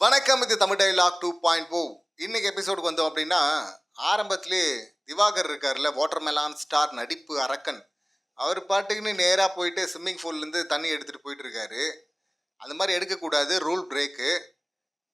வணக்கம் இது Tamil dialogue two point o. இன்னைக்கு எபிசோடுக்கு வந்தோம் அப்படின்னா ஆரம்பத்திலே திவாகர் இருக்கார்ல வாட்டர்மெலான் ஸ்டார் நடிப்பு அரக்கன். அவர் பாட்டுக்குன்னு நேராக போயிட்டு ஸ்விம்மிங் பூல்லேருந்து தண்ணி எடுத்துகிட்டு போயிட்டு இருக்காரு. அந்த மாதிரி எடுக்கக்கூடாது ரூல் பிரேக்கு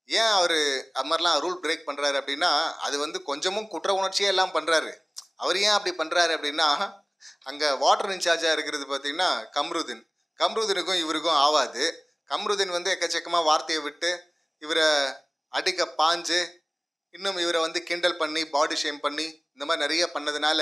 ஏன் அவர் அது மாதிரிலாம் ரூல் பிரேக் பண்ணுறாரு அப்படின்னா அது வந்து கொஞ்சமும் குற்ற உணர்ச்சியே எல்லாம் பண்ணுறாரு அவர் ஏன் அப்படி பண்ணுறாரு அப்படின்னா அங்கே வாட்டர் இன்சார்ஜாக இருக்கிறது பார்த்தீங்கன்னா கம்ருதீன். கம்ருதீனுக்கும் இவருக்கும் ஆவாது. கம்ருதீன் வந்து எக்கச்சக்கமாக வார்த்தையை விட்டு இவரை அடிக்க பாஞ்சு இன்னும் இவரை வந்து கிண்டல் பண்ணி பாடி ஷேம் பண்ணி இந்த மாதிரி நிறைய பண்ணதுனால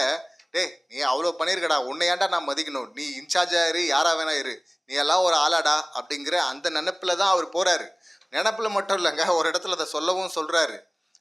டேய் நீ அவ்வளோ பண்ணியிருக்கடா உன்னை ஏன்டா நான் மதிக்கணும்? நீ இன்சார்ஜாக இரு யாராக வேணா இரு. நீ எல்லாம் ஒரு ஆளாடா அப்படிங்கிற அந்த நினப்பில் தான் அவர் போகிறாரு நினப்பில் மட்டும் இல்லைங்க ஒரு இடத்துல அதை சொல்லவும் சொல்கிறாரு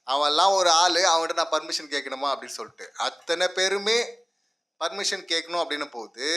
அவன்லாம் ஒரு ஆள் அவன்கிட்ட நான் பர்மிஷன் கேட்கணுமா? அப்படின்னு சொல்லிட்டு. அத்தனை பேருமே பர்மிஷன் கேட்கணும் அப்படின்னு போகுது.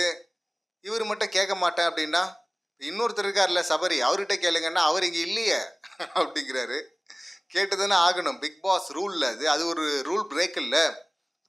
இவர் மட்டும் கேட்க மாட்டேன் அப்படின்னா இன்னொருத்தர் இருக்கார்ல சபரி அவர்கிட்ட கேளுங்கன்னா அவர் இங்கே இல்லையே. அப்படிங்கிறாரு. கேட்டுதானே ஆகணும். பிக் பாஸ் ரூல்ல அது அது ஒரு ரூல் பிரேக் இல்லை.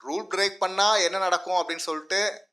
ரூல் பிரேக் பண்ணால் என்ன நடக்கும் அப்படின்னு சொல்லிட்டு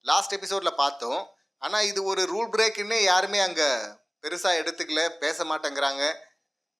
லாஸ்ட் எபிசோடில் பார்த்தோம். ஆனால் இது ஒரு ரூல் பிரேக்குன்னே யாருமே அங்கே பெருசாக எடுத்துக்கல பேச மாட்டேங்கிறாங்க.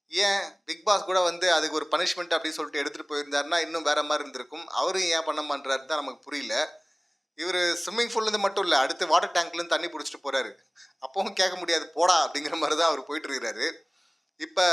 ஏன்? பிக் பாஸ் கூட வந்து அதுக்கு ஒரு பனிஷ்மெண்ட் அப்படின்னு சொல்லிட்டு எடுத்துகிட்டு போயிருந்தாருன்னா இன்னும் வேற மாதிரி இருந்திருக்கும். அவரும் ஏன் பண்ண மாட்டாரு தான் நமக்கு புரியல. இவர் ஸ்விம்மிங் பூல்லேருந்து மட்டும் இல்லை அடுத்து வாட்டர் டேங்க்லேருந்து தண்ணி பிடிச்சிட்டு போகிறாரு அப்பவும் கேட்க முடியாது போடா அப்படிங்கிற மாதிரி தான் அவர் போயிட்டு இருக்கிறாரு. இப்போ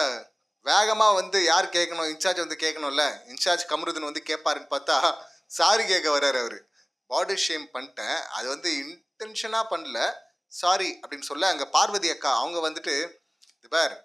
வேகமாக வந்து யார் கேட்கணும் இன்சார்ஜ் வந்து கேட்கணும்ல இன்சார்ஜ் கமருதன் வந்து கேட்பாருன்னு பார்த்தா சாரி கேட்க வர்றாரு அவர். பாடி ஷேம் பண்ணிட்டேன். அது வந்து இன்டென்ஷனாக பண்ணல. சாரி அப்படின்னு சொல்ல அங்கே பார்வதி அக்கா அவங்க வந்துட்டு இது பார்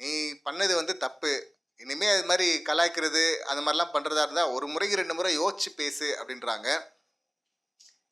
நீ பண்ணது வந்து தப்பு. இனிமே அது மாதிரி கலாய்க்கிறது அந்த மாதிரிலாம் பண்ணுறதா இருந்தால் ஒரு முறைக்கு ரெண்டு முறை யோசிச்சு பேசு அப்படின்றாங்க.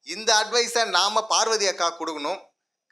இந்த அட்வைஸை நாம் பார்வதி அக்கா கொடுக்கணும்.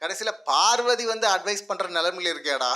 கடைசியில் பார்வதி வந்து அட்வைஸ் பண்ணுற நிலமையில இருக்கேடா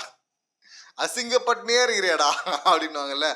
அசிங்கப்பட்டுனே இருக்கிறியாடா அப்படின்னுவாங்கல்ல.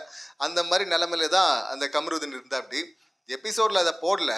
அந்த மாதிரி நிலமையில தான் அந்த கமருதன் இருந்தா அப்படி எபிசோடில் அதை போடல.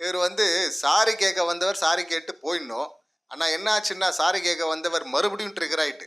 இவர் வந்து சாரி கேட்க வந்தவர் சாரி கேட்டு போயிடணும். ஆனால் என்ன ஆச்சுன்னா சாரி கேட்க வந்தவர் மறுபடியும் ட்ரிகர் ஆகிட்டு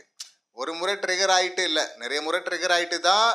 ஒரு முறை ட்ரிகர் ஆகிட்டு இல்லை. நிறைய முறை ட்ரிகர் ஆகிட்டு தான்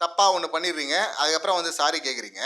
தப்பாக ஒன்று பண்ணிடுறீங்க. அதுக்கப்புறம் வந்து சாரி கேட்குறீங்க.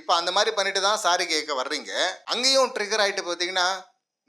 இப்போ அந்த மாதிரி பண்ணிட்டு தான் சாரி கேட்க வர்றீங்க. அங்கேயும் ட்ரிகர் ஆகிட்டு பார்த்தீங்கன்னா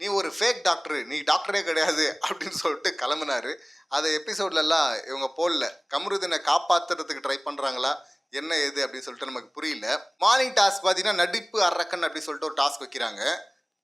நீ ஒரு ஃபேக் டாக்டரு நீ டாக்டரே கிடையாது அப்படின்னு சொல்லிட்டு கிளம்புனாரு. அதை எபிசோட்லலாம் இவங்க போடல. கமருதினை காப்பாத்துறதுக்கு ட்ரை பண்ணுறாங்களா என்ன ஏது அப்படின்னு சொல்லிட்டு நமக்கு புரியல. மார்னிங் டாஸ்க் பார்த்தீங்கன்னா நடிப்பு அரக்கன் அப்படின்னு சொல்லிட்டு ஒரு டாஸ்க் வைக்கிறாங்க.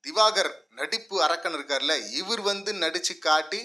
திவாகர் நடிப்பு அரக்கன் இருக்கார்ல இவர் வந்து நடித்து காட்டி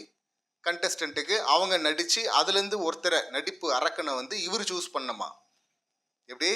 கண்டஸ்டண்ட்டுக்கு அவங்க நடித்து அதுலேருந்து ஒருத்தரை நடிப்பு அரக்கனை வந்து இவர் சூஸ் பண்ணுமா? எப்படி?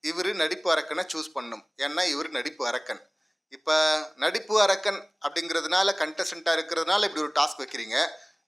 இவர் நடிப்பு அரக்கனை சூஸ் பண்ணும். ஏன்னா இவர் நடிப்பு அரக்கன். இப்போ நடிப்பு அரக்கன் அப்படிங்கிறதுனால கண்டஸ்டண்ட்டாக இருக்கிறதுனால இப்படி ஒரு டாஸ்க் வைக்கிறீங்க.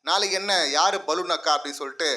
நாளைக்கு என்ன யார் பலூன் அக்கா அப்படின்னு சொல்லிட்டு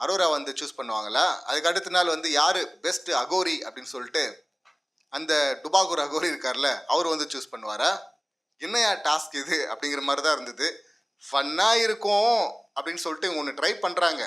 அரோரா வந்து சூஸ் பண்ணுவாங்களா அதுக்கு அடுத்த நாள் வந்து யார் பெஸ்ட் அகோரி அப்படின்னு சொல்லிட்டு அந்த டுபாகூர் அகோரி இருக்கார்ல அவர் வந்து சூஸ் பண்ணுவாரா? என்னையா டாஸ்க் இது? அப்படிங்கிற மாதிரி தான் இருந்தது. ஃபன்னாக இருக்கும் அப்படின்னு சொல்லிட்டு ஒன்று ட்ரை பண்ணுறாங்க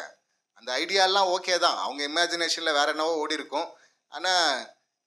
அந்த ஐடியாலாம் ஓகே தான். அவங்க இமேஜினேஷனில் வேற என்னவோ ஓடி இருக்கும். ஆனால்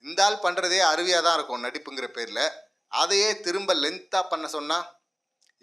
இந்த ஆள் பண்ணுறதே அருவியாக தான் இருக்கும் நடிப்புங்கிற பேரில். அதையே திரும்ப லென்த்தாக பண்ண சொன்னால்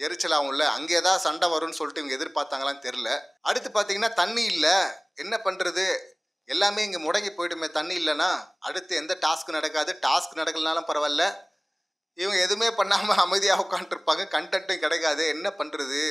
எரிச்சல் ஆகும்ல அங்கே ஏதாவது சண்டை வரும்னு சொல்லிட்டு இவங்க எதிர்பார்த்தாங்களான்னு தெரில அடுத்து பார்த்தீங்கன்னா தண்ணி இல்லை. என்ன பண்ணுறது எல்லாமே இங்கே முடங்கி போயிடுமே. தண்ணி இல்லைன்னா அடுத்து எந்த டாஸ்க் நடக்காது. டாஸ்க் நடக்கலனாலும் பரவாயில்ல. இவங்க எதுவுமே பண்ணாமல் அமைதியாக உட்காந்துருப்பாங்க கண்டென்ட்டும் கிடைக்காது. என்ன பண்ணுறது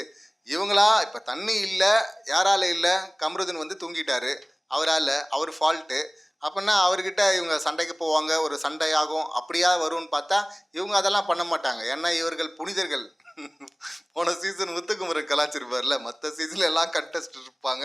இவங்களா இப்போ தண்ணி இல்லை. யாரால இல்லை? கமருதன் வந்து தூங்கிட்டாரு. அவரால். அவர் ஃபால்ட்டு அப்படின்னா அவர்கிட்ட இவங்க சண்டைக்கு போவாங்க. ஒரு சண்டை ஆகும் அப்படியா வரும்னு பார்த்தா இவங்க அதெல்லாம் பண்ண மாட்டாங்க. ஏன்னா இவர்கள் புனிதர்கள். போன சீசன் முத்துக்குமரன் கலாச்சிருப்பார்ல மற்ற சீசன்ல எல்லாம் கண்டஸ்ட் இருப்பாங்க.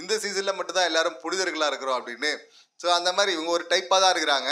இந்த சீசனில் மட்டும்தான் எல்லாரும் புனிதர்களாக இருக்கிறோம் அப்படின்னு. ஸோ அந்த மாதிரி இவங்க ஒரு டைப்பாக தான் இருக்கிறாங்க.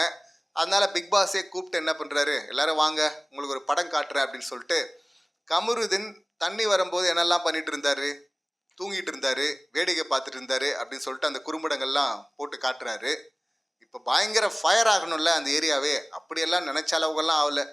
அதனால பிக் பாஸே கூப்பிட்டு என்ன பண்ணுறாரு எல்லாரும் வாங்க உங்களுக்கு ஒரு படம் காட்டுறேன் அப்படின்னு சொல்லிட்டு கமருதீன் தண்ணி வரும்போது என்னெல்லாம் பண்ணிட்டு இருந்தாரு? தூங்கிட்டு இருந்தாரு வேடிக்கை பார்த்துட்டு இருந்தாரு அப்படின்னு சொல்லிட்டு அந்த குறும்படங்கள்லாம் போட்டு காட்டுறாரு. இப்போ பயங்கர ஃபயர் ஆகணும்ல அந்த ஏரியாவே அப்படியெல்லாம் நினைச்ச அளவுகள்லாம் ஆகலை.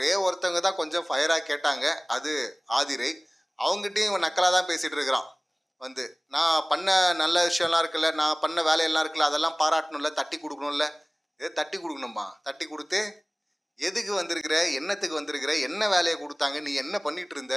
ஒரே ஒருத்தவங்க தான் கொஞ்சம் ஃபயராக கேட்டாங்க. அது ஆதிரை. அவங்ககிட்டயும் இவன் நக்கலாக தான் பேசிகிட்டு இருக்கிறான். வந்து நான் பண்ண நல்ல விஷயம்லாம் இருக்குல்ல நான் பண்ண வேலையெல்லாம் இருக்குல்ல அதெல்லாம் பாராட்டணும்ல தட்டி கொடுக்கணும்ல? ஏதோ தட்டி கொடுக்கணுமா? தட்டி கொடுத்து எதுக்கு வந்திருக்கிற? என்னத்துக்கு வந்திருக்கிற? என்ன வேலையை கொடுத்தாங்க? நீ என்ன பண்ணிட்டு இருந்த?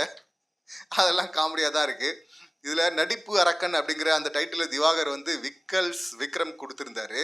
அதெல்லாம் காமெடியாக தான் இருக்குது இதில் நடிப்பு அரக்கன் அப்படிங்கிற அந்த டைட்டில் திவாகர் வந்து விக்கல்ஸ் விக்ரம் கொடுத்துருந்தாரு.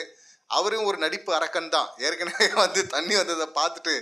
அவரும் ஒரு நடிப்பு அரக்கன் தான். ஏற்கனவே வந்து தண்ணி வந்ததை பார்த்துட்டு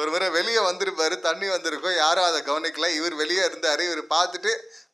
ஒரு முறை வெளியே வந்திருப்பாரு தண்ணி வந்திருக்கும் யாரும் அதை கவனிக்கல. இவர் வெளியே இருந்தார் இவர் பார்த்துட்டு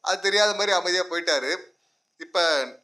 அது தெரியாத மாதிரி அமைதியாக போயிட்டாரு. இப்போ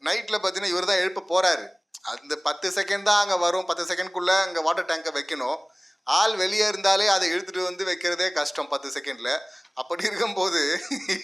நைட்டில் பார்த்தீங்கன்னா இவர் தான் எழுப்ப போகிறாரு அந்த பத்து செகண்ட் தான் அங்கே வரும். பத்து செகண்ட்குள்ளே அங்கே வாட்டர் டேங்கை வைக்கணும். ஆள் வெளியே இருந்தாலே அதை இழுத்துட்டு வந்து வைக்கிறதே கஷ்டம் பத்து செகண்டில் அப்படி இருக்கும்போது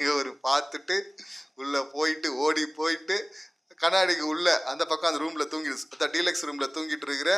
இவர் பார்த்துட்டு உள்ளே போயிட்டு ஓடி போயிட்டு கண்ணாடிக்கு உள்ளே அந்த பக்கம் அந்த ரூமில் தூங்கிட்டு டீலக்ஸ் ரூமில் தூங்கிட்டு இருக்கிற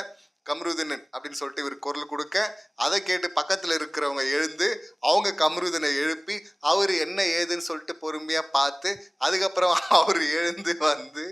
கமருதினன் அப்படின்னு சொல்லிட்டு இவர் குரல் கொடுக்க அதை கேட்டு பக்கத்தில் இருக்கிறவங்க எழுந்து அவங்க கம்ருதனை எழுப்பி அவர் என்ன ஏதுன்னு சொல்லிட்டு பொறுமையாக பார்த்து அதுக்கப்புறம் அவர் எழுந்து வந்து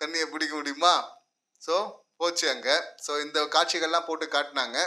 தண்ணியை பிடிக்க முடியுமா? ஸோ போச்சு அங்கே. ஸோ இந்த காட்சிகள்லாம் போட்டு காட்டினாங்க.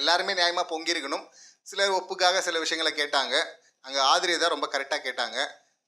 எல்லாருமே நியாயமாக பொங்கியிருக்கணும். சிலர் ஒப்புக்காக சில விஷயங்களை கேட்டாங்க. அங்கே ஆதிரியை தான் ரொம்ப கரெக்டாக கேட்டாங்க.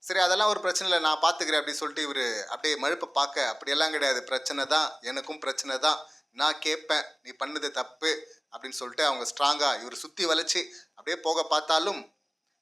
சரி அதெல்லாம் ஒரு பிரச்சனை இல்லை நான் பார்த்துக்கிறேன் அப்படின்னு சொல்லிட்டு இவர் அப்படியே மழுப்பை பார்க்க அப்படியெல்லாம் கிடையாது பிரச்சனை தான் எனக்கும் பிரச்சனை தான் நான் கேட்பேன் நீ பண்ணது தப்பு அப்படின்னு சொல்லிட்டு அவங்க ஸ்ட்ராங்காக இவர் சுற்றி வளைச்சி அப்படியே போக பார்த்தாலும்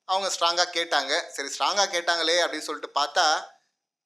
அவங்க ஸ்ட்ராங்காக கேட்டாங்க. சரி ஸ்ட்ராங்காக கேட்டாங்களே அப்படின்னு சொல்லிட்டு பார்த்தா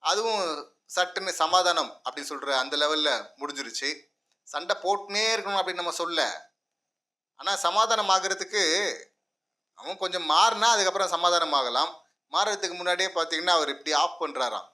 அதுவும் சட்டுன்னு சமாதானம் அப்படின்னு சொல்கிற அந்த லெவலில் முடிஞ்சிருச்சு. சண்டை போட்டுனே இருக்கணும் அப்படின்னு நம்ம சொல்ல ஆனால் சமாதானம் ஆகிறதுக்கு அவன் கொஞ்சம் மாறினா அதுக்கப்புறம் சமாதானம் ஆகலாம். மாறுறதுக்கு முன்னாடியே பார்த்தீங்கன்னா அவர் இப்படி ஆஃப் பண்ணுறாராம்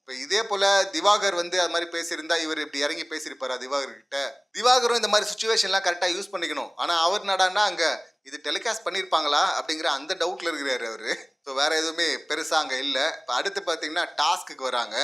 இப்போ இதே போல் திவாகர் வந்து அது மாதிரி பேசியிருந்தா இவர் இப்படி இறங்கி பேசியிருப்பாரா திவாகர் கிட்ட திவாகரும் இந்த மாதிரி சுச்சுவேஷன்லாம் கரெக்டாக யூஸ் பண்ணிக்கணும். ஆனால் அவர் நடான்னா அங்கே இது டெலிகாஸ்ட் பண்ணியிருப்பாங்களா அப்படிங்கிற அந்த டவுட்டில் இருக்கிறாரு அவர். ஸோ வேற எதுவுமே பெருசாக அங்கே இல்லை. இப்போ அடுத்து பார்த்தீங்கன்னா டாஸ்க்குக்கு வராங்க.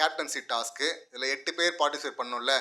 கேப்டன்சி டாஸ்க்கு இதில் எட்டு பேர் பார்ட்டிசிபேட் பண்ணும்ல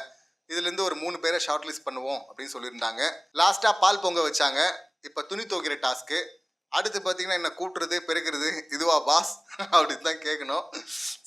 இதுலேருந்து ஒரு மூணு பேரை ஷார்ட் லிஸ்ட் பண்ணுவோம் அப்படின்னு சொல்லியிருந்தாங்க. லாஸ்ட்டாக பால் பொங்க வச்சாங்க. இப்போ துணி துவைக்கிற டாஸ்க்கு அடுத்து பார்த்தீங்கன்னா என்ன கூட்டுறது பெருக்கிறது இதுவா பாஸ் அப்படின்னு தான் கேட்கணும்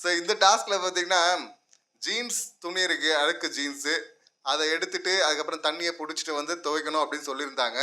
ஸோ இந்த டாஸ்கில் பார்த்தீங்கன்னா ஜீன்ஸ் துணி இருக்கு அழுக்கு ஜீன்ஸு அதை எடுத்துட்டு அதுக்கப்புறம் தண்ணியை பிடிச்சிட்டு வந்து துவைக்கணும் அப்படின்னு சொல்லியிருந்தாங்க.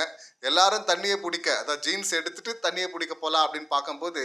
எல்லாரும் தண்ணியை பிடிக்க அதாவது ஜீன்ஸ் எடுத்துட்டு தண்ணியை பிடிக்க போகலாம் அப்படின்னு பார்க்கும்போது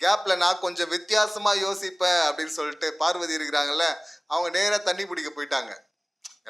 கேப்பில் நான் கொஞ்சம் வித்தியாசமாக யோசிப்பேன் அப்படின்னு சொல்லிட்டு பார்வதி இருக்கிறாங்கல்ல அவங்க நேராக தண்ணி பிடிக்க போயிட்டாங்க.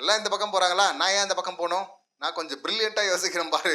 எல்லாம் இந்த பக்கம் போகிறாங்களா நான் ஏன் இந்த பக்கம் போகணும்? நான் கொஞ்சம் ப்ரில்லியண்ட்டாக யோசிக்கிறேன் பாரு.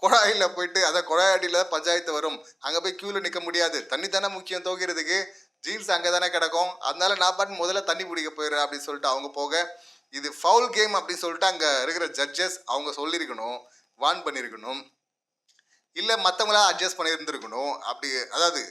குழாயில் போயிட்டு அதை குழாய் அடியில் பஞ்சாயத்து வரும். அங்கே போய் க்யூவில் நிற்க முடியாது. தண்ணி தானே முக்கியம் துவைக்கிறதுக்கு ஜீன்ஸ் அங்கே தானே கிடக்கும். அதனால நான் பாட்டு முதல்ல தண்ணி பிடிக்க போயிடுறேன் அப்படின்னு சொல்லிட்டு அவங்க போக. இது ஃபவுல் கேம் அப்படின்னு சொல்லிட்டு அங்கே இருக்கிற ஜட்ஜஸ் அவங்க சொல்லியிருக்கணும். வார்ன் பண்ணியிருக்கணும். இல்லை மற்றவங்களா அட்ஜஸ்ட் பண்ணியிருந்துருக்கணும். அப்படி அதாவது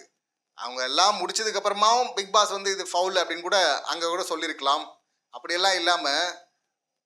அவங்க எல்லாம் முடிச்சதுக்கப்புறமாவும் பிக் பாஸ் வந்து இது ஃபவுல் அப்படின்னு கூட அங்கே கூட சொல்லியிருக்கலாம். அப்படியெல்லாம் இல்லாமல்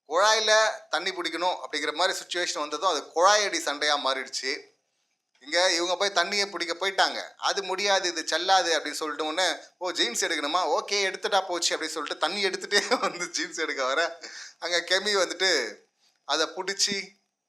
குழாயில் தண்ணி பிடிக்கணும் அப்படிங்கிற மாதிரி சுச்சுவேஷன் வந்ததும் அது குழாயடி சண்டையாக மாறிடுச்சு. இங்கே இவங்க போய் தண்ணியை பிடிக்க போயிட்டாங்க. அது முடியாது இது செல்லாது அப்படின்னு சொல்லிட்டு உடனே ஓ ஜீன்ஸ் எடுக்கணுமா? ஓகே எடுத்துட்டா போச்சு அப்படின்னு சொல்லிட்டு தண்ணி எடுத்துகிட்டே வந்து ஜீன்ஸ் எடுக்க வர. அங்கே கெமி வந்துட்டு அதை பிடிச்சி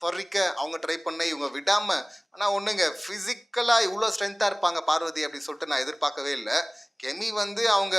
பொறிக்க அவங்க ட்ரை பண்ண இவங்க விடாமல் ஆனால் ஒன்றுங்க ஃபிசிக்கலாக இவ்வளோ ஸ்ட்ரென்த்தாக இருப்பாங்க பார்வதி அப்படின்னு சொல்லிட்டு நான் எதிர்பார்க்கவே இல்லை. கெமி வந்து அவங்க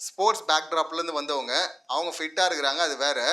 ஸ்போர்ட்ஸ் பேக்ட்ராப்லேருந்து வந்தவங்க. அவங்க ஃபிட்டாக இருக்கிறாங்க அது வேறு.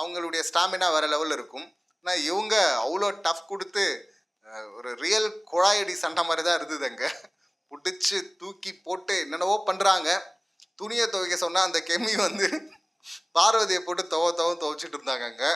அவங்களுடைய ஸ்டாமினா வேறு லெவலில் இருக்கும். ஆனால் இவங்க அவ்வளோ டஃப் கொடுத்து ஒரு ரியல் குழாயடி சண்டை மாதிரி தான் இருந்தது அங்கே. பிடிச்சி தூக்கி போட்டு என்னென்னவோ பண்ணுறாங்க துணியை துவைக்க சொன்னால் அந்த கெமி வந்து பார்வதியை போட்டு துவ துவ துவைச்சிட்டு இருந்தாங்க அங்கே.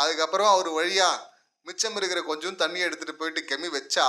அதுக்கப்புறம் அவர் வழியாக மிச்சம் இருக்கிற கொஞ்சம் தண்ணி எடுத்துகிட்டு போயிட்டு கெமி வச்சா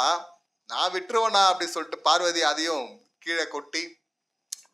நான் விட்டுருவேண்ணா அப்படி சொல்லிட்டு பார்வதி அதையும் கீழே கொட்டி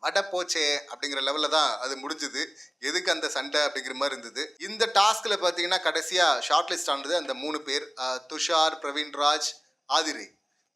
வட போச்சே அப்படிங்கிற லெவலில் தான் அது முடிஞ்சுது. எதுக்கு அந்த சண்டை அப்படிங்கிற மாதிரி இருந்தது. இந்த டாஸ்கில் பார்த்தீங்கன்னா கடைசியாக ஷார்ட் லிஸ்ட் ஆனது அந்த மூணு பேர். துஷார் துஷார் பிரவீன்ராஜ் ஆதிரை.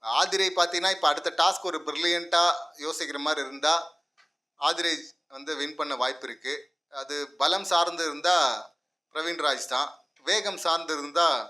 ஆதிரை பார்த்தீங்கன்னா இப்போ அடுத்த டாஸ்க் ஒரு ப்ரில்லியண்ட்டாக யோசிக்கிற மாதிரி இருந்தால் ஆதிரை வந்து வின் பண்ண வாய்ப்பு இருக்குது அது பலம் சார்ந்து இருந்தால் பிரவீன்ராஜ் தான். வேகம் சார்ந்து இருந்தால்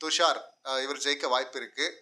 துஷார் இவர் ஜெயிக்க வாய்ப்பு இருக்குது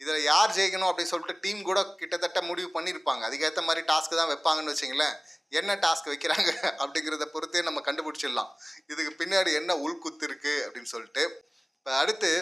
இதில் யார் ஜெயிக்கணும் அப்படின்னு சொல்லிட்டு டீம் கூட கிட்டத்தட்ட முடிவு பண்ணியிருப்பாங்க அதுக்கேற்ற மாதிரி டாஸ்க் தான் வைப்பாங்கன்னு வச்சிங்களேன் என்ன டாஸ்க் வைக்கிறாங்க அப்படிங்கிறத பொறுத்தே நம்ம கண்டுபிடிச்சிடலாம். இதுக்கு பின்னாடி என்ன உள்குத்து இருக்குது அப்படின்னு சொல்லிட்டு இப்போ அடுத்து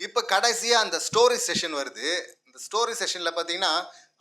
இப்போ கடைசியாக அந்த ஸ்டோரி செஷன் வருது. இந்த ஸ்டோரி செஷனில் பார்த்தீங்கன்னா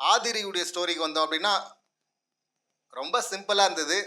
ஆதிரியுடைய ஸ்டோரிக்கு வந்தோம் அப்படின்னா ரொம்ப சிம்பிளாக இருந்தது.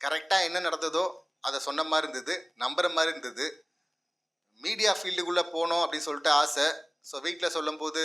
கரெக்டாக என்ன நடந்ததோ அதை சொன்ன மாதிரி இருந்தது நம்புற மாதிரி இருந்தது. மீடியா ஃபீல்டுக்குள்ளே போகணும் அப்படின்னு சொல்லிட்டு ஆசை. ஸோ வீட்டில் சொல்லும்போது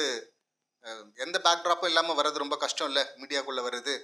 அஹ், எந்த பேக்ட்ராப்பும் இல்லாமல் வர்றது ரொம்ப கஷ்டம் இல்லை மீடியாக்குள்ளே வருது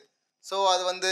ஸோ அது வந்து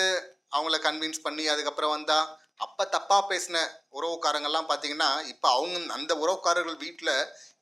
அவங்கள கன்வின்ஸ் பண்ணி அதுக்கப்புறம் வந்தால் அப்போ தப்பாக பேசின உறவுக்காரங்கெல்லாம் பார்த்தீங்கன்னா இப்போ அவங்க அந்த உறவுக்காரர்கள் வீட்டில்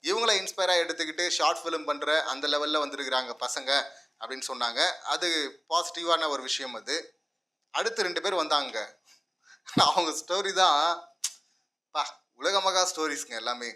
இவங்கள இன்ஸ்பயராக எடுத்துக்கிட்டு ஷார்ட் ஃபிலிம் பண்ணுற அந்த லெவலில் வந்திருக்கிறாங்க பசங்க. அப்படின்னு சொன்னாங்க. அது பாசிட்டிவான ஒரு விஷயம் அது. அடுத்து ரெண்டு பேர் வந்தாங்க. அவங்க ஸ்டோரி தான் பா உலக மகா ஸ்டோரிஸ்ங்க எல்லாமே.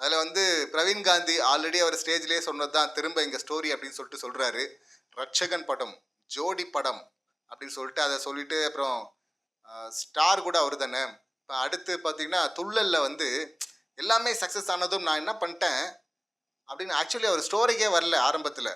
அதில் வந்து பிரவீன் காந்தி ஆல்ரெடி அவர் ஸ்டேஜ்லேயே சொன்னது தான் திரும்ப இங்கே ஸ்டோரி அப்படின்னு சொல்லிட்டு சொல்கிறாரு ரட்சகன் படம் ஜோடி படம் அப்படின்னு சொல்லிட்டு அதை சொல்லிட்டு அப்புறம் ஸ்டார் கூட அவர் தானே. இப்போ அடுத்து பார்த்தீங்கன்னா துள்ளலில் வந்து எல்லாமே சக்ஸஸ் ஆனதும் நான் என்ன பண்ணிட்டேன் அப்படின்னு ஆக்சுவலி அவர் ஸ்டோரிக்கே வரல ஆரம்பத்தில்.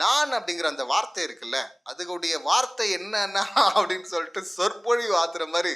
நான் அப்படிங்கிற அந்த வார்த்தை இருக்குல்ல அதுக்குடைய வார்த்தை என்னன்னா அப்படின்னு சொல்லிட்டு சொற்பொழிவு ஆத்துற மாதிரி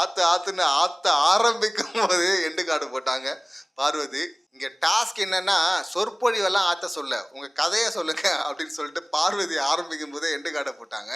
ஆத்து ஆத்துன்னு ஆத்த ஆரம்பிக்கும் போது எண்டு காடு போட்டாங்க. பார்வதி இங்க டாஸ்க் என்னன்னா சொற்பொழிவெல்லாம் ஆத்த சொல்ல உங்க கதையை சொல்லுங்க அப்படின்னு சொல்லிட்டு பார்வதி ஆரம்பிக்கும் போதே எண்டு காடை போட்டாங்க.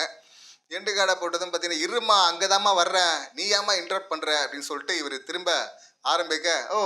எண்டு காடை போட்டதும் பார்த்தீங்கன்னா இருமா அங்கதாம்மா வர்றேன் நீ ஏமா இன்டரப்ட் பண்ற அப்படின்னு சொல்லிட்டு இவர் திரும்ப ஆரம்பிக்க ஓ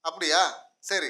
அப்படியா? சரி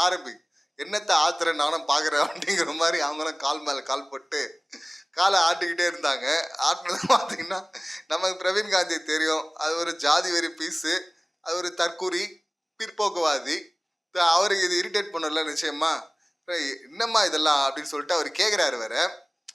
ஆரம்பி. என்னத்தை ஆத்துற நானும் பார்க்குறேன் அப்படிங்கிற மாதிரி அவங்களும் கால் மேலே கால் போட்டு காலை ஆட்டிக்கிட்டே இருந்தாங்க. ஆட்டினது பார்த்தீங்கன்னா நமக்கு பிரவீன் காந்தி தெரியும். அது ஒரு ஜாதி வெறி பீஸு அது ஒரு தற்கூரி பிற்போக்குவாதி. அவருக்கு இது இரிட்டேட் பண்ணல நிச்சயமா? என்னம்மா இதெல்லாம் அப்படின்னு சொல்லிட்டு அவர் கேட்குறாரு வேற.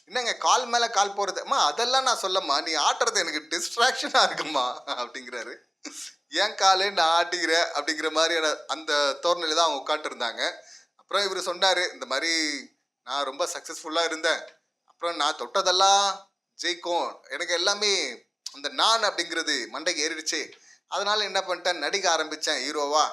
என்னங்க கால் மேலே கால் போகிறது அதெல்லாம் நான் சொல்லம்மா. நீ ஆட்டுறது எனக்கு டிஸ்ட்ராக்ஷனாக இருக்குமா அப்படிங்கிறாரு. ஏன் காலே நான் ஆட்டிக்கிறேன் அப்படிங்கிற மாதிரியான அந்த தோரணையில் தான் அவங்க உட்காந்துருந்தாங்க அப்புறம் இவர் சொன்னார் இந்த மாதிரி நான் ரொம்ப சக்ஸஸ்ஃபுல்லாக இருந்தேன். அப்புறம் நான் தொட்டதெல்லாம் ஜெயிக்கும். எனக்கு எல்லாமே அந்த நான் அப்படிங்கிறது மண்டைக்கு ஏறிடுச்சு. அதனால் என்ன பண்ணிட்டேன் நடிக்க ஆரம்பித்தேன் ஹீரோவா.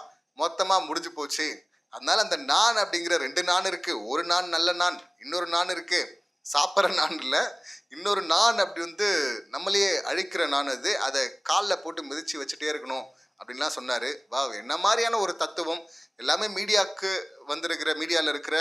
மொத்தமாக முடிஞ்சு போச்சு. அதனால் அந்த நான் அப்படிங்கிற ரெண்டு நான் இருக்குது ஒரு நான் நல்ல நான் இன்னொரு நான் இருக்குது சாப்பிட்ற நான் இல்லை. இன்னொரு நான் அப்படி வந்து நம்மளையே அழிக்கிற நான் அது. அதை காலில் போட்டு மிதிச்சு வச்சுட்டே இருக்கணும். அப்படின்லாம் சொன்னார். வா என்ன மாதிரியான ஒரு தத்துவம்? எல்லாமே மீடியாவுக்கு வந்திருக்கிற மீடியாவில் இருக்கிற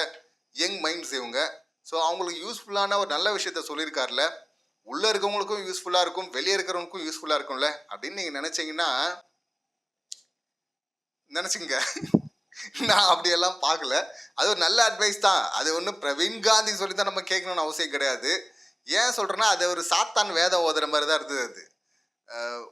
யங் மைண்ட்ஸ் இவங்க. ஸோ அவங்களுக்கு யூஸ்ஃபுல்லான ஒரு நல்ல விஷயத்த சொல்லியிருக்காருல. உள்ளே இருக்கவங்களுக்கும் யூஸ்ஃபுல்லாக இருக்கும் வெளியே இருக்கிறவங்களுக்கும் யூஸ்ஃபுல்லாக இருக்கும்ல? அப்படின்னு நீங்கள் நினச்சிங்கன்னா நினச்சிங்க நான் அப்படியெல்லாம் பார்க்கல. அது ஒரு நல்ல அட்வைஸ் தான். அது ஒன்றும் பிரவீன் காந்தி சொல்லி தான் நம்ம கேட்கணும்னு அவசியம் கிடையாது. ஏன் சொல்கிறேன்னா அது ஒரு சாத்தான் வேதம் ஓதுற மாதிரி தான் இருந்தது அது.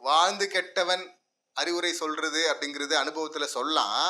வாழ்ந்து கெட்டவன் அறிவுரை சொல்கிறது அப்படிங்கிறது அனுபவத்தில் சொல்லலாம்.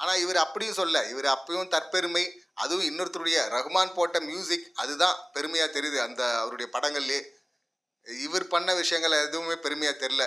ஆனால் இவர் அப்படியும் சொல்ல இவர் அப்பயும் தற்பெருமை அதுவும் இன்னொருத்தருடைய ரஹ்மான் போட்ட மியூசிக் அதுதான் பெருமையாக தெரியுது. அந்த அவருடைய படங்கள்லே இவர் பண்ண விஷயங்கள் எதுவுமே பெருமையாக தெரில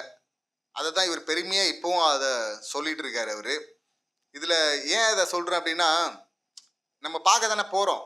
அதை தான் இவர் பெருமையாக இப்போவும் அதை சொல்லிட்டு இருக்காரு அவர். இதில் ஏன் இதை சொல்கிறேன் அப்படின்னா நம்ம பார்க்க தானே போகிறோம்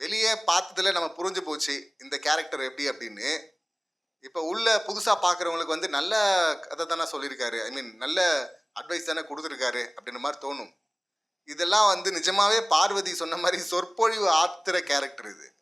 வெளியே பார்த்ததுல நம்ம புரிஞ்சு போச்சு இந்த கேரக்டர் எப்படி அப்படின்னு. இப்போ உள்ள புதுசாக பார்க்குறவங்களுக்கு வந்து நல்ல கதை தானே சொல்லியிருக்காரு. ஐ மீன் நல்ல அட்வைஸ் தானே கொடுத்துருக்காரு அப்படின்ற மாதிரி தோணும். இதெல்லாம் வந்து நிஜமாவே பார்வதி சொன்ன மாதிரி சொற்பொழிவு ஆத்துற கேரக்டர் இது.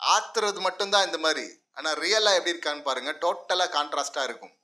ஆத்துறது மட்டும்தான் இந்த மாதிரி. ஆனால் ரியலாக எப்படி இருக்கான்னு பாருங்க. டோட்டலாக கான்ட்ராஸ்டாக இருக்கும்.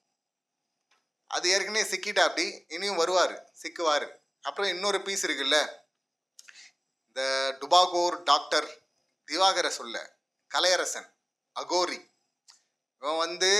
அது ஏற்கனவே சிக்கிட்டா அப்படி இனியும் வருவார் சிக்குவார். அப்புறம் இன்னொரு பீஸ் இருக்குல்ல. இந்த டுபாகோர் டாக்டர் திவாகர சொல்ல கலையரசன் அகோரி. இவன் வந்து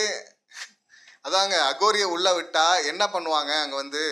அதாங்க அகோரியை உள்ளே விட்டா என்ன பண்ணுவாங்க? அங்கே வந்து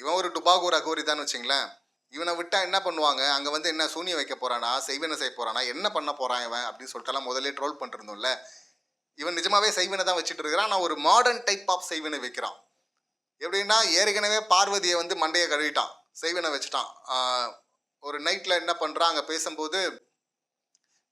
இவன் ஒரு டுபாகூர் அகோரி தான் வச்சுங்களேன். இவனை விட்டா என்ன பண்ணுவாங்க? அங்கே வந்து என்ன சூனியம் வைக்க போறானா? செய்வனை செய்ய போறானா? என்ன பண்ண போறான் இவன்? அப்படின்னு சொல்லிட்டுலாம் முதலே ட்ரோல் பண்ணிருந்தோம்ல இவன் நிஜமாவே செய்வனை தான் வச்சுட்டு இருக்கிறான் நான் ஒரு மாடர்ன் டைப் ஆஃப் செய்வனை வைக்கிறான். எப்படின்னா ஏற்கனவே பார்வதியை வந்து மண்டையை கழுவிட்டான். செய்வனை வச்சுட்டான். ஒரு நைட்டில் என்ன பண்ணுறான் அங்கே பேசும்போது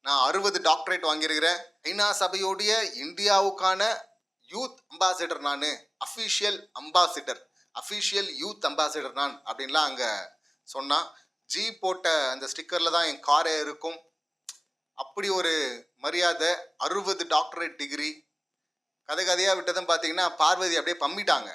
நான் அறுபது டாக்டரேட் வாங்கியிருக்கிறேன். ஐநா சபையோடைய இந்தியாவுக்கான யூத் அம்பாசிடர் நான். Official ambassador official youth ambassador நான் அப்படின்லாம் அங்கே சொன்னான். ஜி போட்ட அந்த ஸ்டிக்கரில் தான் என் காரே இருக்கும். அப்படி ஒரு மரியாதை அறுபது டாக்டரேட் டிகிரி கதை கதையாக விட்டதும் பார்த்தீங்கன்னா பார்வதி அப்படியே பம்மிட்டாங்க.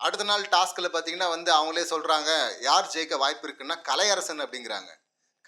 அடுத்த நாள் டாஸ்கில் பார்த்தீங்கன்னா வந்து அவங்களே சொல்கிறாங்க யார் ஜெயிக்க வாய்ப்பு இருக்குன்னா கலையரசன் அப்படிங்கிறாங்க.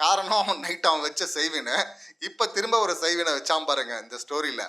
காரணம் நைட் அவன் வச்ச செய்வினை. இப்போ திரும்ப ஒரு செய்வினை வச்சான் பாருங்க இந்த ஸ்டோரியில்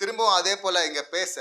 திரும்பவும் அதே போல் இங்கே பேச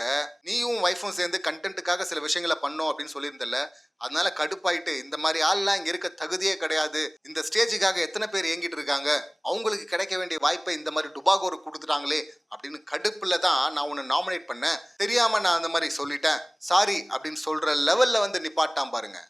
நீயும் ஒய்ஃபும் சேர்ந்து கண்டென்ட்டுக்காக சில விஷயங்களை பண்ணோம் அப்படின்னு சொல்லியிருந்தல அதனால கடுப்பாயிட்டு இந்த மாதிரி ஆள்லாம் இங்கே இருக்க தகுதியே கிடையாது. இந்த ஸ்டேஜுக்காக எத்தனை பேர் இயங்கிட்டு இருக்காங்க? அவங்களுக்கு கிடைக்க வேண்டிய வாய்ப்பை இந்த மாதிரி டுபாகோர் கொடுத்துட்டாங்களே அப்படின்னு கடுப்பில் தான் நான் உன்னை நாமினேட் பண்ணேன். தெரியாமல் நான் அந்த மாதிரி சொல்லிட்டேன். சாரி அப்படின்னு சொல்கிற லெவலில் வந்து நிப்பாட்டான் பாருங்கள்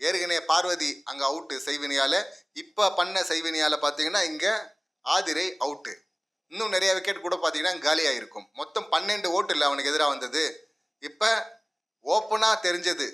ஏற்கனவே பார்வதி அங்கே அவுட்டு செய்வினியால் இப்போ பண்ண செய்வினியால் பார்த்தீங்கன்னா இங்கே ஆதிரை அவுட்டு இன்னும் நிறைய விக்கெட் கூட பார்த்தீங்கன்னா காலியாக இருக்கும். மொத்தம் பன்னெண்டு ஓட்டு இல்லை அவனுக்கு எதிராக வந்தது. இப்போ ஓப்பனாக தெரிஞ்சது.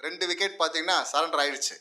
ரெண்டு விக்கெட் பார்த்தீங்கன்னா சரண்டர் ஆயிடுச்சு.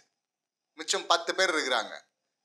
மிச்சம் பத்து பேர் இருக்கிறாங்க.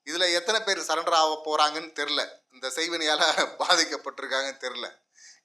இதில் எத்தனை பேர் சரண்டர் ஆக போகிறாங்கன்னு தெரில இந்த செய்வினியால் பாதிக்கப்பட்டிருக்காங்கன்னு தெரில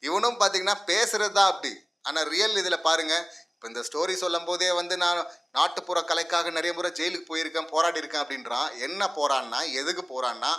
இவனும் பார்த்தீங்கன்னா பேசுகிறது தான் அப்படி. ஆனால் ரியல் இதில் பாருங்கள் இப்போ இந்த ஸ்டோரி சொல்லும் போதே வந்து நான் நாட்டுப்புற கலைக்காக நிறைய முறை ஜெயிலுக்கு போயிருக்கேன் போராடி இருக்கேன் அப்படின்றான். என்ன போறான்னா எதுக்கு போறான்னா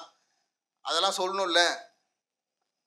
அதெல்லாம் சொல்லணும்ல.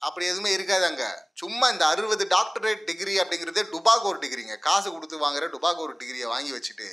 அப்படி எதுவுமே இருக்காது அங்கே. சும்மா இந்த அறுபது டாக்டரேட் டிகிரி அப்படிங்கிறதே டுபாகோர் டிகிரிங்க காசு கொடுத்து வாங்குற டுபாகோர் டிகிரியை வாங்கி வச்சுட்டு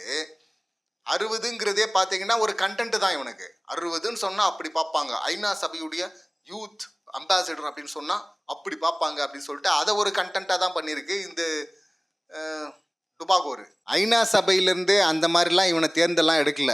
அறுபதுங்கிறதே பார்த்தீங்கன்னா ஒரு கண்டென்ட் தான் இவனுக்கு. அறுபதுன்னு சொன்னால் அப்படி பார்ப்பாங்க ஐநா சபையுடைய யூத் அம்பாசிடர் அப்படின்னு சொன்னால் அப்படி பார்ப்பாங்க அப்படின்னு சொல்லிட்டு அதை ஒரு கண்டென்ட்டாக தான் பண்ணியிருக்கு. இந்த டுபாகோர் ஐநா சபையிலேருந்தே அந்த மாதிரிலாம் இவனை தேர்ந்தெல்லாம் எடுக்கல.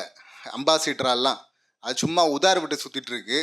அம்பாசிடரெல்லாம் அது சும்மா உதார விட்டு சுற்றிட்டு இருக்கு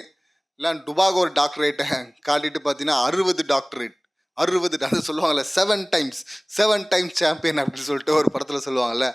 இல்லை டுபாகோர் டாக்டரேட்டை காட்டிட்டு பார்த்தீங்கன்னா அறுபது டாக்டரேட். அறுபது அது சொல்லுவாங்கள்ல seven times seven times champion அப்படின்னு சொல்லிட்டு ஒரு படத்தில் சொல்லுவாங்கள்ல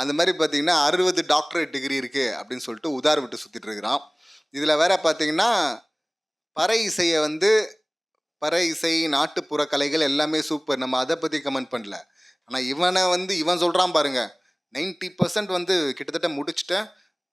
அந்த மாதிரி பார்த்தீங்கன்னா அறுபது டாக்டரேட் டிகிரி இருக்குது அப்படின்னு சொல்லிட்டு உதார விட்டு சுற்றிட்டு இருக்கிறான் இதில் வேற பார்த்தீங்கன்னா பறை இசையை வந்து பறை இசை நாட்டுப்புற கலைகள் எல்லாமே சூப்பர் நம்ம அதை பற்றி கமெண்ட் பண்ணல. ஆனால் இவனை வந்து இவன் சொல்கிறான் பாருங்க 90% பர்சன்ட் வந்து கிட்டத்தட்ட முடிச்சிட்டேன்.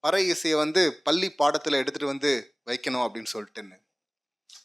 பறை இசையை வந்து பள்ளி பாடத்தில் எடுத்துகிட்டு வந்து வைக்கணும் அப்படின்னு சொல்லிட்டுன்னு.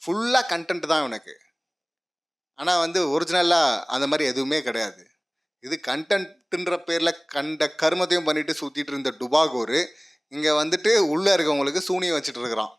ஃபுல்லாக கண்டென்ட் தான் இவனுக்கு. ஆனால் வந்து ஒரிஜினலாக அந்த மாதிரி எதுவுமே கிடையாது. இது கண்டென்ட்ன்ற பேரில் கண்ட கருமத்தையும் பண்ணிட்டு சுற்றிட்டு இருந்த டுபாகோரு இங்கே வந்துட்டு உள்ளே இருக்கவங்களுக்கு சூனியம் வச்சுட்டு இருக்கிறான்.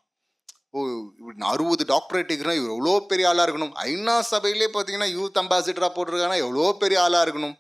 ஓ இப்படி அறுபது டாக்டரேட் டிகிரினா இவர் எவ்வளோ பெரிய ஆளாக இருக்கணும்? ஐநா சபையிலே பார்த்தீங்கன்னா யூத் அம்பாசிடராக போட்டிருக்காங்கன்னா எவ்வளோ பெரிய ஆளாக இருக்கணும்?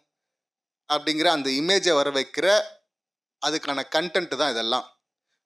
அப்படிங்கிற அந்த இமேஜை வர வைக்கிற அதுக்கான கண்டென்ட் தான் இதெல்லாம்.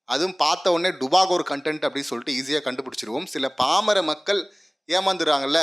அதுவும் பார்த்த உடனே டுபாகோர் கண்டென்ட் அப்படின்னு சொல்லிட்டு ஈஸியாக கண்டுபிடிச்சிருவோம். சில பாமர மக்கள் ஏமாந்துடுறாங்கல்ல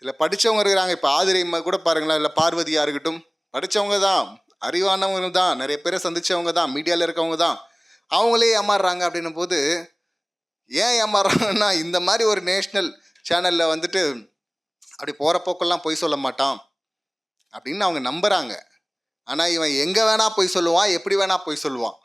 சில படித்தவங்க இருக்கிறாங்க. இப்போ ஆதிரை கூட பாருங்களேன் இல்லை பார்வதியாக இருக்கட்டும். படித்தவங்க தான் அறிவானவங்க தான் நிறைய பேரை சந்தித்தவங்க தான் மீடியாவில் இருக்கவங்க தான். அவங்களே ஏமாறுறாங்க அப்படின்னும் போது ஏன் ஏமாறுறாங்கன்னா இந்த மாதிரி ஒரு நேஷ்னல் சேனலில் வந்துட்டு அப்படி போகிற போக்கெல்லாம் பொய் சொல்ல மாட்டான் அப்படின்னு அவங்க நம்புகிறாங்க ஆனால் இவன் எங்கே வேணால் பொய் சொல்லுவான் எப்படி வேணால் பொய் சொல்லுவான்.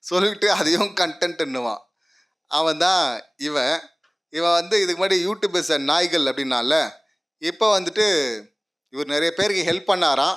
சொல்லிட்டு அதையும் கண்டென்ட்ன்னுவான் அவன் தான் இவன். இவன் வந்து இதுக்கு முன்னாடி யூடியூபர்ஸ் நாய்கள் அப்படின்னால இப்போ வந்துட்டு இவர் நிறைய பேருக்கு ஹெல்ப் பண்ணாராம்.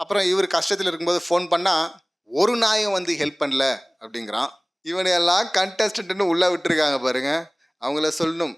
அப்புறம் இவர் கஷ்டத்தில் இருக்கும்போது ஃபோன் பண்ணால் ஒரு நாயும் வந்து ஹெல்ப் பண்ணல அப்படிங்கிறான். இவனையெல்லாம் கண்டஸ்டன்ட்னு உள்ளே விட்டுருக்காங்க பாருங்க. அவங்கள சொல்லணும்.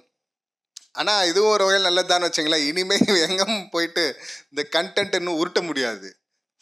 ஆனால் இதுவும் ஒரு வகையில் நல்லதான்னு வச்சுங்களேன். இனிமேல் இவன் எங்கே போயிட்டு இந்த கண்டென்ட்னு உருட்ட முடியாது.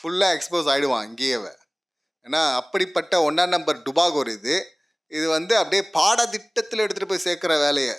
ஃபுல்லாக எக்ஸ்போஸ் ஆகிடுவான் இங்கேயே ஏன்னா அப்படிப்பட்ட ஒன்றாம் நம்பர் டுபாகோர் இது. இது வந்து அப்படியே பாடத்திட்டத்தில் எடுத்துகிட்டு போய் சேர்க்குற வேலையை.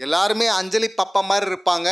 எல்லாருமே அஞ்சலி பாப்பா மாதிரி இருப்பாங்க.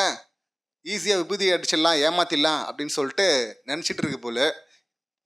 ஈஸியாக விபூதி அடிச்சிடலாம் ஏமாத்திடலாம் அப்படின்னு சொல்லிட்டு நினச்சிட்டு இருக்கு போல்.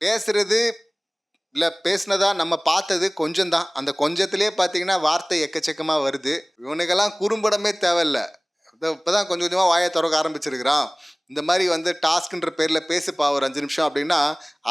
பேசுறது இல்லை பேசினதா நம்ம பார்த்தது கொஞ்சம் தான் அந்த கொஞ்சத்திலே பார்த்தீங்கன்னா வார்த்தை எக்கச்சக்கமாக வருது. இவனுக்கெல்லாம் குறும்படமே தேவையில்ல. இப்போ தான் கொஞ்சம் கொஞ்சமாக வாயை திறக்க ஆரம்பிச்சிருக்கிறான். இந்த மாதிரி வந்து டாஸ்க்குன்ற பேரில் பேசுப்பா ஒரு அஞ்சு நிமிஷம் அப்படின்னா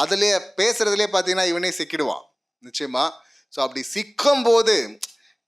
அதுலேயே பேசுகிறதுலே பார்த்தீங்கன்னா இவனே சிக்கிடுவான். நிச்சயமாக ஸோ அப்படி சிக்கும் போது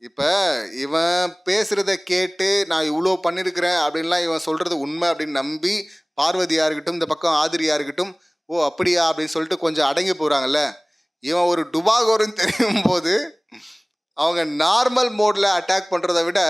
இப்போ இவன் பேசுகிறத கேட்டு நான் இவ்வளோ பண்ணியிருக்கிறேன் அப்படின்லாம் இவன் சொல்கிறது உண்மை அப்படின்னு நம்பி பார்வதியாக இருக்கட்டும் இந்த பக்கம் ஆதிரியாக இருக்கட்டும் ஓ அப்படியா அப்படின்னு சொல்லிட்டு கொஞ்சம் அடங்கி போகிறாங்கல்ல இவன் ஒரு டுபாகோருன்னு தெரியும் போது அவங்க நார்மல் மோடில் அட்டாக் பண்ணுறத விட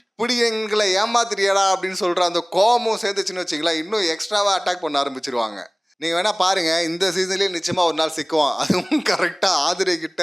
இப்படி எங்களை ஏமாத்திரியடா அப்படின்னு சொல்கிற அந்த கோபமும் சேர்ந்துச்சுன்னு வச்சிங்களேன் இன்னும் எக்ஸ்ட்ராவாக அட்டாக் பண்ண ஆரம்பிச்சிருவாங்க. நீங்கள் வேணால் பாருங்கள் இந்த சீசன்லேயே நிச்சயமாக ஒரு நாள் சிக்குவான். அதுவும் கரெக்டாக ஆதிரை கிட்ட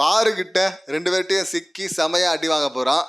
பாரு கிட்ட ரெண்டு பேர்ட்டையும் சிக்கி செமையாக அடி வாங்க போகிறான்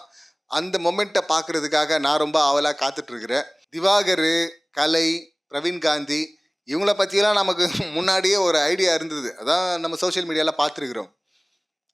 அந்த மொமெண்ட்டை பார்க்குறதுக்காக நான் ரொம்ப ஆவலாக காத்துட்ருக்கிறேன் திவாகர் கலை பிரவீன் காந்தி இவங்கள பற்றியெல்லாம் நமக்கு முன்னாடியே ஒரு ஐடியா இருந்தது. அதான் நம்ம சோஷியல் மீடியாவில் பார்த்துருக்குறோம்.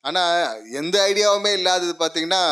ஆனால் எந்த ஐடியாவுமே இல்லாதது பார்த்தீங்கன்னா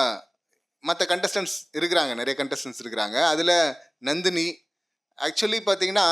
மற்ற கண்டஸ்டன்ஸ் இருக்கிறாங்க. நிறைய கண்டஸ்டன்ஸ் இருக்கிறாங்க. அதில் நந்தினி ஆக்சுவலி பார்த்தீங்கன்னா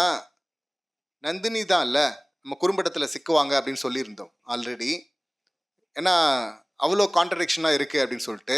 நந்தினி தான் இல்லை. நம்ம குறும்படத்தில் சிக்குவாங்க அப்படின்னு சொல்லியிருந்தோம் ஆல்ரெடி ஏன்னா அவ்வளோ கான்ட்ரடிக்ஷனாக இருக்குது அப்படின்னு சொல்லிட்டு.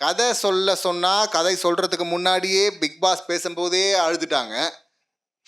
கதை சொல்ல சொன்னால் கதை சொல்கிறதுக்கு முன்னாடியே பிக் பாஸ் பேசும்போதே அழுதுட்டாங்க.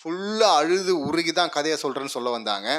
ஃபுல்லாக அழுது உருகி தான் கதையை சொல்கிறேன்னு சொல்ல வந்தாங்க.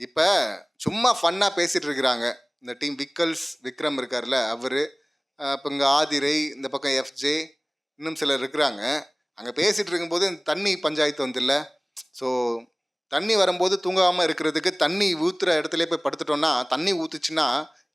இப்போ சும்மா ஃபன்னாக பேசிகிட்டு இருக்கிறாங்க. இந்த டீம் விக்கல்ஸ் விக்ரம் இருக்கார்ல அவர் இப்போ இங்கே ஆதிரை இந்த பக்கம் எஃப்ஜே இன்னும் சிலர் இருக்கிறாங்க. அங்கே பேசிகிட்டு இருக்கும்போது இந்த தண்ணி பஞ்சாயத்து வந்துல்ல. ஸோ தண்ணி வரும்போது தூங்காமல் இருக்கிறதுக்கு தண்ணி ஊற்றுற இடத்துல போய் படுத்துட்டோம்னா தண்ணி ஊற்றுச்சுன்னா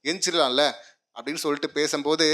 எந்திரிடலாம்ல அப்படின்னு சொல்லிட்டு பேசும்போது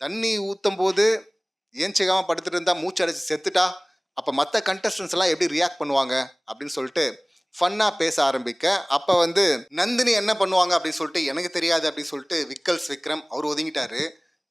தண்ணி ஊற்றும் போது ஏஞ்சிக்காமல் படுத்துட்டு இருந்தால் மூச்சு அடைச்சி செத்துட்டா? அப்போ மற்ற கண்டஸ்டன்ஸ் எல்லாம் எப்படி ரியாக்ட் பண்ணுவாங்க அப்படின்னு சொல்லிட்டு ஃபன்னாக பேச ஆரம்பிக்க அப்போ வந்து நந்தினி என்ன பண்ணுவாங்க அப்படின்னு சொல்லிட்டு எனக்கு தெரியாது அப்படின்னு சொல்லிட்டு விக்கல்ஸ் விக்ரம் அவர் ஒதுங்கிட்டாரு.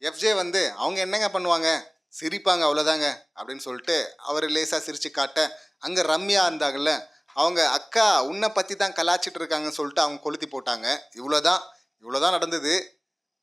எஃப்ஜே வந்து அவங்க என்னங்க பண்ணுவாங்க? சிரிப்பாங்க அவ்வளோதாங்க அப்படின்னு சொல்லிட்டு அவர் லேசாக சிரித்து காட்ட அங்கே ரம்யா இருந்தாங்கல்ல அவங்க அக்கா உன்னை பற்றி தான் கலாச்சிட்டு இருக்காங்கன்னு சொல்லிட்டு அவங்க கொளுத்தி போட்டாங்க. இவ்வளோதான் இவ்வளோதான் நடந்தது.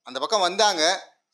அந்த பக்கம் வந்தாங்க.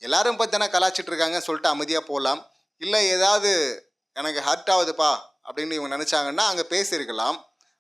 எல்லாரும் பற்றி தானே கலாச்சிட்டு இருக்காங்கன்னு சொல்லிட்டு அமைதியாக போகலாம் இல்லை ஏதாவது எனக்கு ஹர்ட் ஆகுதுப்பா அப்படின்னு இவங்க நினச்சாங்கன்னா அங்கே பேசியிருக்கலாம்.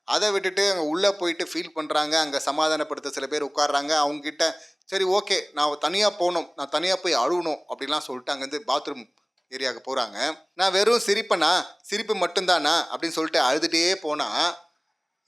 அதை விட்டுட்டு அங்கே உள்ளே போயிட்டு ஃபீல் பண்ணுறாங்க அங்கே சமாதானப்படுத்த சில பேர் உட்காடுறாங்க அவங்கக்கிட்ட சரி ஓகே நான் தனியாக போகணும் நான் தனியாக போய் அழுகணும் அப்படிலாம் சொல்லிட்டு அங்கேருந்து பாத்ரூம் ஏரியாவுக்கு போகிறாங்க நான் வெறும் சிரிப்பனா சிரிப்பு மட்டும்தானா? அப்படின்னு சொல்லிட்டு அழுதுகிட்டே போனால்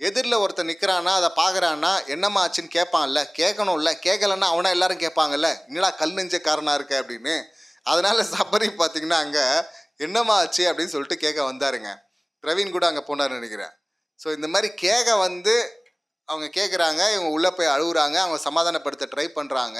எதிரில் ஒருத்தன் நிற்கிறானா அதை பார்க்குறான்னா என்னம்மா ஆச்சுன்னு கேட்பான்ல கேட்கணும்ல கேட்கலன்னா அவனா எல்லாரும் கேட்பாங்கல்ல என்னடா கல் நெஞ்சக்காரனா இருக்க? அப்படின்னு. அதனால் சபரி பார்த்தீங்கன்னா அங்கே என்னம்மா ஆச்சு அப்படின்னு சொல்லிட்டு கேட்க வந்தாருங்க. பிரவீன் கூட அங்கே போனார்னு நினைக்கிறேன். ஸோ இந்த மாதிரி கேட்க வந்து அவங்க கேட்குறாங்க இவங்க உள்ளே போய் அழுகுறாங்க அவங்க சமாதானப்படுத்த ட்ரை பண்ணுறாங்க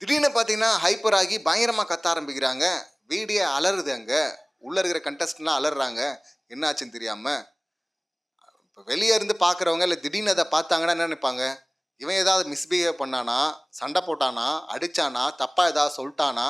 திடீர்னு பார்த்தீங்கன்னா ஹைப்பர் ஆகி பயங்கரமாக கத்த ஆரம்பிக்கிறாங்க. வீடியோ அலறுது அங்கே. உள்ளே இருக்கிற கண்டஸ்ட்லாம் அலறுறாங்க என்ன ஆச்சுன்னு தெரியாமல் இப்போ வெளியே இருந்து பார்க்குறவங்க இல்லை திடீர்னு அதை பார்த்தாங்கன்னா என்ன நினைப்பாங்க? இவன் ஏதாவது மிஸ்பிஹேவ் பண்ணானா? சண்டை போட்டானா? அடிச்சானா? தப்பாக ஏதாவது சொல்லிட்டானா?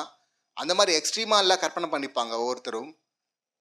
அந்த மாதிரி எக்ஸ்ட்ரீமாக எல்லாம் கற்பனை பண்ணிப்பாங்க ஒவ்வொருத்தரும்.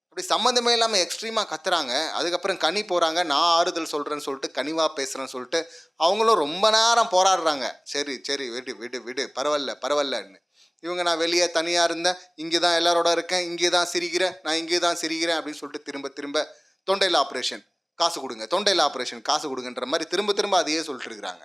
அப்படி சம்மந்தமே இல்லாமல் எக்ஸ்ட்ரீமாக கத்துறாங்க. அதுக்கப்புறம் கனி போகிறாங்க நான் ஆறுதல் சொல்கிறேன்னு சொல்லிட்டு கனிவாக பேசுகிறேன்னு சொல்லிட்டு அவங்களும் ரொம்ப நேரம் போராடுறாங்க. சரி சரி விடு விடு விடு பரவாயில்ல பரவாயில்லன்னு. இவங்க நான் வெளியே தனியாக இருந்தேன். இங்கே தான் எல்லாரோட இருக்கேன். இங்கே தான் சிரிக்கிறேன். நான் இங்கே தான் சிரிக்கிறேன். அப்படின்னு சொல்லிட்டு திரும்ப திரும்ப தொண்டையில் ஆப்ரேஷன் காசு கொடுங்க. தொண்டையில் ஆப்ரேஷன் காசு கொடுங்கன்ற மாதிரி திரும்ப திரும்ப அதையே சொல்லிட்டு இருக்கிறாங்க.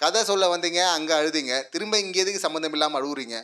கதை சொல்ல வந்தீங்க அங்கே அழுதிங்க. திரும்ப இங்கே எதுக்கு சம்மந்தம் இல்லாமல் அழுகுறீங்க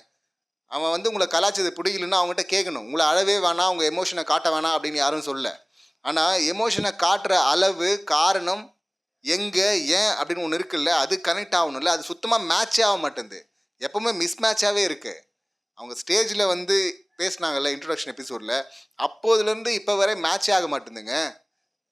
அவன் வந்து உங்களை கலாச்சது பிடிக்கலன்னா அவங்ககிட்ட கேட்கணும். உங்களை அழவே வேணாம் உங்கள் எமோஷனை காட்ட வேணாம் அப்படின்னு யாரும் சொல்ல ஆனால் எமோஷனை காட்டுற அளவு காரணம் எங்கே ஏன் அப்படின்னு ஒன்று இருக்குல்ல அது கனெக்ட் ஆகணும்ல. அது சுத்தமாக மேட்சே ஆக மாட்டேங்குது எப்பவுமே மிஸ் மேட்சாகவே இருக்குது அவங்க ஸ்டேஜில் வந்து பேசினாங்கல்ல இன்ட்ரொடக்ஷன் எபிசோடில் அப்போதுலேருந்து இப்போ வரை மேட்சே ஆக மாட்டேங்குதுங்க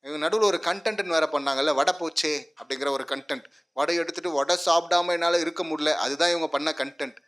இவங்க நடுவில் ஒரு கண்டென்ட்னு வேறு பண்ணாங்கல்ல வடை போச்சே அப்படிங்கிற ஒரு கண்டென்ட் வடை எடுத்துகிட்டு வடை சாப்பிடாம என்னால் இருக்க முடியல. அதுதான் இவங்க பண்ண கண்டென்ட்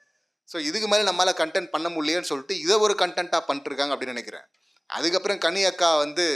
ஸோ இதுக்கு மேலே நம்மளால் கண்டென்ட் பண்ண முடியலையேன்னு சொல்லிட்டு இதை ஒரு கண்டென்ட்டாக பண்ணிட்டுருக்காங்க அப்படின்னு நினைக்கிறேன். அதுக்கப்புறம் கனி அக்கா வந்து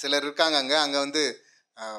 சிலர் இருக்காங்க அங்கே அங்கே வந்து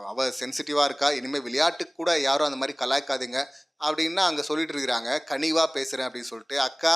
அவள் சென்சிட்டிவாக இருக்கா? இனிமேல் விளையாட்டுக்கு கூட யாரும் அந்த மாதிரி கலாய்க்காதீங்க அப்படின்னா அங்கே சொல்லிட்டு இருக்கிறாங்க. கனிவாக பேசுகிறேன் அப்படின்னு சொல்லிட்டு. அக்கா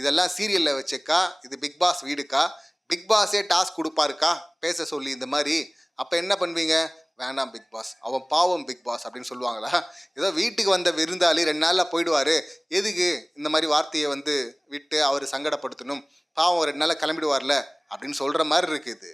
இதெல்லாம் சீரியலில் வச்சுக்கா. இது பிக் பாஸ் வீடுக்கா? பிக் பாஸே டாஸ்க் கொடுப்பாருக்கா? பேச சொல்லி இந்த மாதிரி. அப்போ என்ன பண்ணுவீங்க? வேண்டாம் பிக் பாஸ். அவன் பாவம் பிக் பாஸ் அப்படின்னு சொல்லுவாங்களா? ஏதோ வீட்டுக்கு வந்த விருந்தாளி ரெண்டு நாளில் போயிடுவார். எதுக்கு இந்த மாதிரி வார்த்தையை வந்து விட்டு அவர் சங்கடப்படுத்தணும்? பாவம் ரெண்டு நாளில் கிளம்பிடுவார்ல? அப்படின்னு சொல்கிற மாதிரி இருக்குது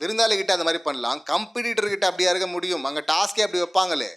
விருந்தாளி கிட்ட அந்த மாதிரி பண்ணலாம். கம்பெனிட்டர்கிட்ட அப்படியா இருக்க முடியும். அங்கே டாஸ்கே அப்படி வைப்பாங்களே.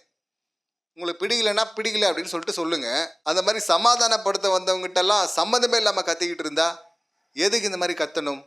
உங்களுக்கு பிடிக்கலன்னா பிடிக்கல அப்படின்னு சொல்லிட்டு சொல்லுங்க. அந்த மாதிரி சமாதானப்படுத்த வந்தவங்ககிட்ட எல்லாம் சம்மந்தமே இல்லாமல் கத்திக்கிட்டு இருந்தா எதுக்கு இந்த மாதிரி கத்தணும்?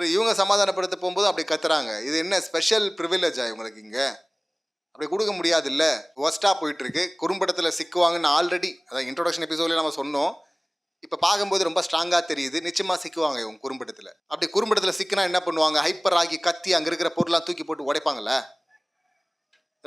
அப்புறம் இவங்க சமாதானப்படுத்த போகும்போது அப்படி கத்துறாங்க. இது என்ன ஸ்பெஷல் ப்ரிவிலேஜா இவங்களுக்கு இங்கே? அப்படி கொடுக்க முடியாது இல்லை ஒஸ்ட்டாக போயிட்டு இருக்கு குறும்படத்தில் சிக்குவாங்கன்னு ஆல்ரெடி அதான் இன்ட்ரோடக்ஷன் எபிசோட்லேயே நம்ம சொன்னோம். இப்போ பார்க்கும்போது ரொம்ப ஸ்ட்ராங்காக தெரியுது. நிச்சயமாக சிக்குவாங்க இவங்க குறும்படத்தில். அப்படி குறும்படத்தில் சிக்கினா என்ன பண்ணுவாங்க? ஹைப்பர் ஆகி கத்தி அங்கே இருக்கிற பொருள்லாம் தூக்கி போட்டு உடைப்பாங்கல்ல?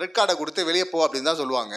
ரெட் கார்டை கொடுத்து வெளியே போ அப்படின்னு தான் சொல்லுவாங்க.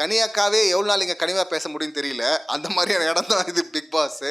கனியாக்காவே எவ்வளோ நாள் இங்கே கனிவாக பேச முடியும்னு தெரியல. அந்த மாதிரியான இடம் தான் இது பிக் பாஸ்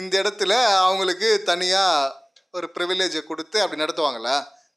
இந்த இடத்துல அவங்களுக்கு தனியாக ஒரு ப்ரிவிலேஜை கொடுத்து அப்படி நடத்துவாங்களா?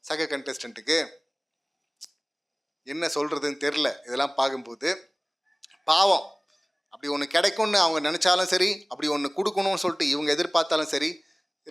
சக கண்டெஸ்டண்ட்டுக்கு என்ன சொல்கிறதுன்னு தெரில இதெல்லாம் பார்க்கும்போது பாவம். அப்படி ஒன்று கிடைக்கும்னு அவங்க நினச்சாலும் சரி அப்படி ஒன்று கொடுக்கணும்னு சொல்லிட்டு இவங்க எதிர்பார்த்தாலும் சரி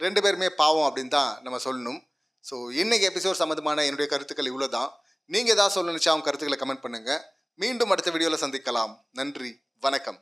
ரெண்டு பேருமே பாவம் அப்படின்னு தான் நம்ம சொல்லணும். ஸோ இன்றைக்கி எபிசோட் சம்மந்தமான என்னுடைய கருத்துக்கள் இவ்வளோ தான் நீங்கள் ஏதாவது சொல்லணுச்சா நினச்சா அவங்க கருத்துக்களை கமெண்ட் பண்ணுங்கள் மீண்டும் அடுத்த வீடியோவில் சந்திக்கலாம். நன்றி. வணக்கம்.